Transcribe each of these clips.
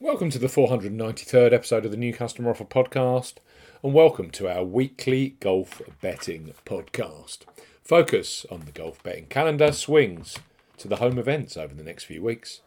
Welcome to the 493rd episode of the New Customer Offer Podcast, and welcome to our weekly golf betting podcast. Focus on the golf betting calendar swings to the home events over the next few weeks,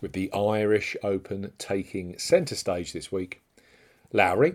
with the Irish Open taking centre stage this week. Lowry,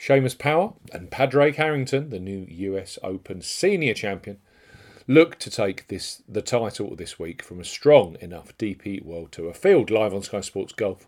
Seamus Power, and Padraig Harrington, the new US Open senior champion, look to take this the title this week from a strong enough DP World Tour field live on Sky Sports Golf.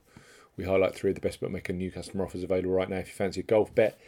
We highlight three of the best bookmaker new customer offers available right now if you fancy a golf bet.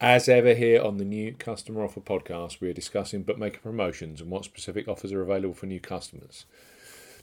As ever, here on the new customer offer podcast, we are discussing bookmaker promotions and what specific offers are available for new customers.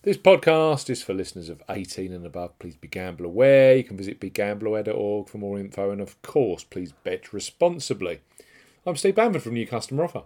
This podcast is for listeners of 18 and above. Please be gamble aware. You can visit begambleaware.org for more info, and of course, please bet responsibly. I'm Steve Bamford from New Customer Offer.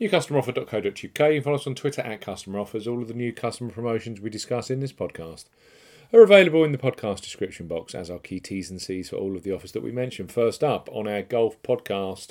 NewCustomeroffer.co.uk. You follow us on Twitter at Customer Offers. All of the new customer promotions we discuss in this podcast are available in the podcast description box as our key T's and C's for all of the offers that we mentioned. First up on our golf podcast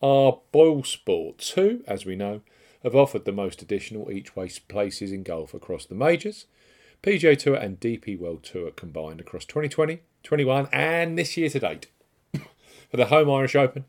are Boyle Sports, who, as we know, have offered the most additional each way places in golf across the majors, PGA Tour and DP World Tour combined across 2020, 21, and this year to date. for the home Irish Open,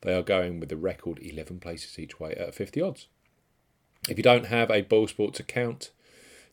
they are going with the record 11 places each way at 50 odds. If you don't have a Boyle Sports account,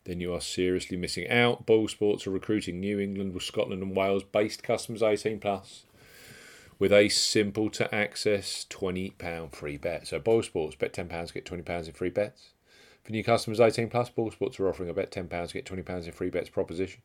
then you are seriously missing out. Boyle Sports are recruiting New England, with Scotland, and Wales based customers 18 plus with a simple to access £20 free bet. So Boyle Sports, bet £10, get £20 in free bets. For new customers 18 plus, Boyle Sports are offering a bet £10, get £20 in free bets proposition.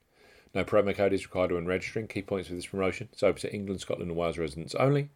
No promo code is required when registering. Key points for this promotion. It's open to England, Scotland, and Wales residents only.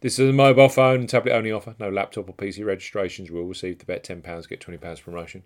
This is a mobile phone and tablet only offer. No laptop or PC registrations will receive the bet £10, get £20 promotion.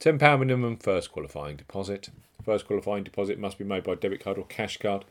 £10 minimum first qualifying deposit. First qualifying deposit must be made by debit card or cash card.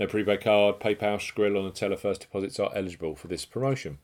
No prepaid card, PayPal, Skrill, or Neteller first deposits are eligible for this promotion.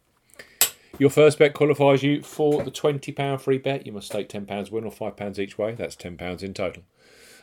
Your first bet qualifies you for the £20 free bet. You must stake £10 win or £5 each way. That's £10 in total.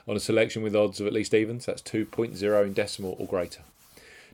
On a selection with odds of at least evens, that's 2.0 in decimal or greater.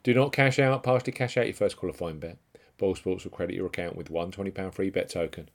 Do not cash out, partially cash out your first qualifying bet. Boyle Sports will credit your account with one £20 free bet token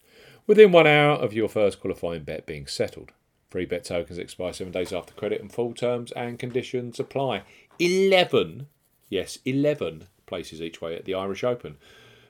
within one hour of your first qualifying bet being settled. Free bet tokens expire seven days after credit and full terms and conditions apply. 11, yes, 11 places each way at the Irish Open.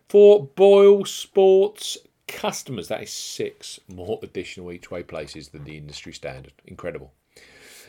For Boyle Sports customers, that is six more additional each way places than the industry standard. Incredible.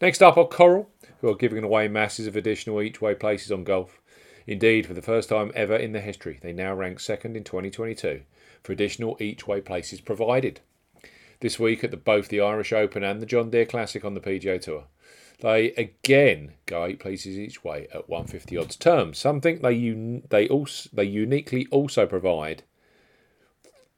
Next up are Coral, who are giving away masses of additional each way places on golf. Indeed, for the first time ever in their history, they now rank second in 2022 for additional each way places provided. This week at the, both the Irish Open and the John Deere Classic on the PGA Tour, they again go eight places each way at 150 odds terms, something they un- they also they uniquely also provide.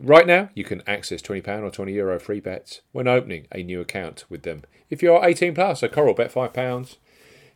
Right now, you can access £20 or €20 Euro free bets when opening a new account with them. If you are 18 plus, so Coral bet £5,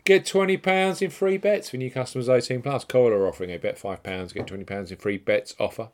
get £20 in free bets for new customers 18 plus. Coral are offering a bet £5, get £20 in free bets offer.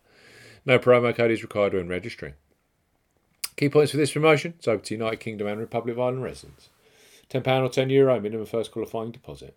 No promo code is required when registering. Key points for this promotion it's open to United Kingdom and Republic of Ireland residents. £10 or €10 Euro minimum first qualifying deposit.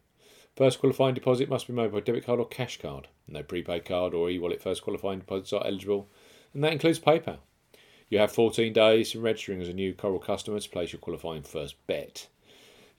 First qualifying deposit must be made by debit card or cash card. No prepaid card or e wallet first qualifying deposits are eligible, and that includes PayPal. You have 14 days from registering as a new Coral customer to place your qualifying first bet.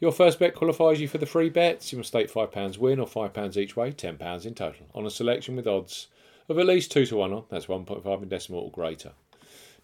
Your first bet qualifies you for the free bets. You must stake £5 win or £5 each way, £10 in total, on a selection with odds of at least 2 to 1 on, that's 1.5 in decimal or greater.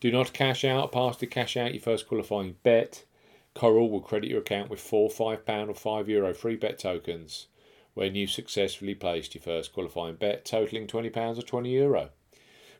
Do not cash out, to cash out your first qualifying bet. Coral will credit your account with four £5 or €5 Euro free bet tokens when you've successfully placed your first qualifying bet totaling £20 or €20. Euro.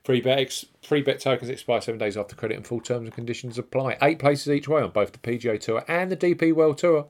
Free bet, ex- free bet tokens expire seven days after credit and full terms and conditions apply. Eight places each way on both the PGA Tour and the DP World Tour.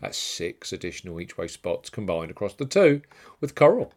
That's six additional each way spots combined across the two with Coral.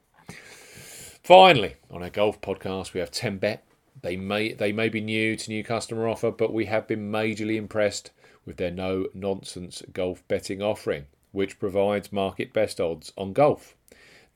Finally, on our golf podcast, we have 10bet. They may they may be new to new customer offer, but we have been majorly impressed with their no nonsense golf betting offering, which provides market best odds on golf.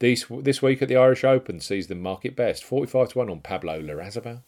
This this week at the Irish Open sees the market best 45 to 1 on Pablo Larrazabal,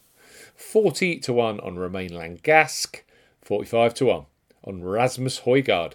40 to 1 on Romain Langasque, 45 to 1 on Rasmus Højgaard,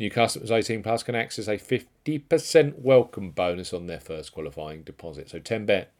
New customers 18 plus can access a 50% welcome bonus on their first qualifying deposit. So 10 bet,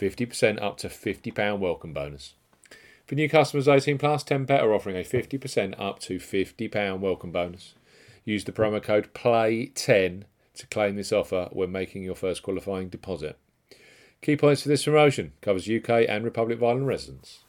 50% up to £50 welcome bonus. For new customers 18 plus, 10 bet are offering a 50% up to £50 welcome bonus. Use the promo code PLAY10 to claim this offer when making your first qualifying deposit. Key points for this promotion covers UK and Republic of Ireland residents.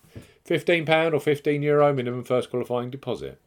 £15 or €15 Euro minimum first qualifying deposit.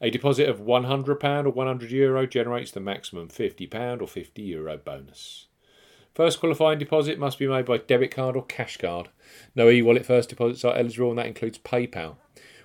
A deposit of £100 or €100 Euro generates the maximum £50 or €50 Euro bonus. First qualifying deposit must be made by debit card or cash card. No e wallet first deposits are eligible, and that includes PayPal.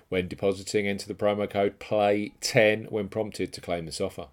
When depositing, enter the promo code PLAY10 when prompted to claim this offer.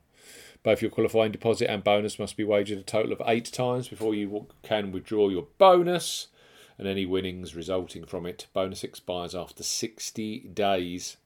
Both your qualifying deposit and bonus must be wagered a total of eight times before you can withdraw your bonus, and any winnings resulting from it. Bonus expires after 60 days.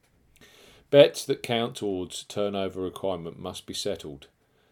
Bets that count towards turnover requirement must be settled.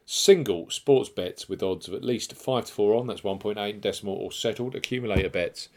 Single sports bets with odds of at least 5 to 4 on, that's 1.8 decimal, or settled accumulator bets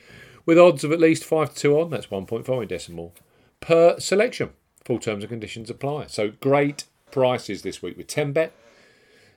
with odds of at least 5 to 2 on, that's 1.5 in decimal, per selection. Full terms and conditions apply. So great prices this week with 10 bet.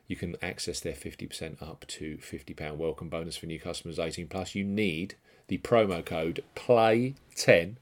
You can access their 50% up to £50 welcome bonus for new customers 18 plus. You need the promo code PLAY10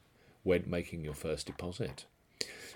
when making your first deposit.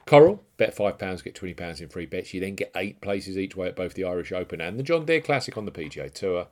Coral, bet £5, get £20 in free bets. You then get eight places each way at both the Irish Open and the John Deere Classic on the PGA Tour.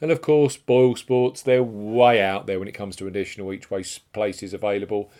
And of course, Boyle Sports, they're way out there when it comes to additional each way places available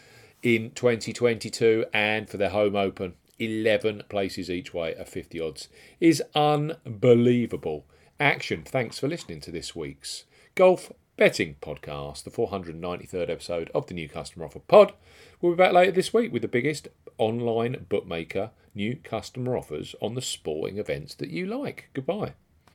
in 2022 and for their home open. 11 places each way at 50 odds is unbelievable. Action. Thanks for listening to this week's Golf Betting Podcast, the 493rd episode of the New Customer Offer Pod. We'll be back later this week with the biggest online bookmaker new customer offers on the sporting events that you like. Goodbye.